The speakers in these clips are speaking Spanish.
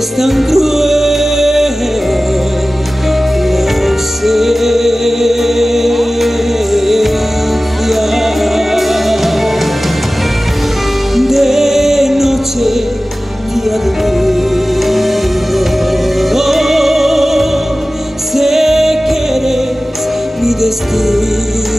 es tan cruel la ausencia. De noche te admiro, sé que eres mi destino.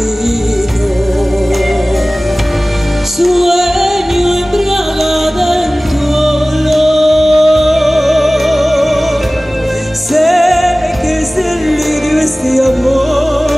Delirio este amor.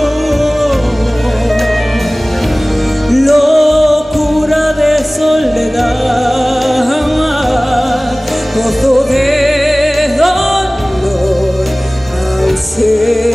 Locura de soledad, gozo de dolor, ausencia.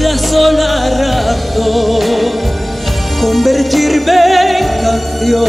La sola razón. Convertirme en canción,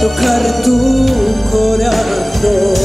tocar tu corazón